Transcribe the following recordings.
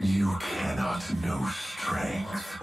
You cannot know strength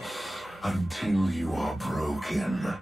until you are broken.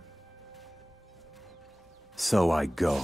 So I go.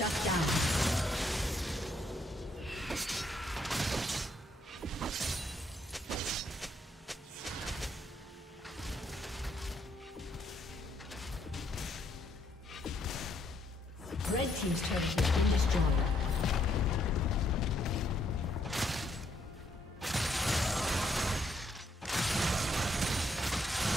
Shut down.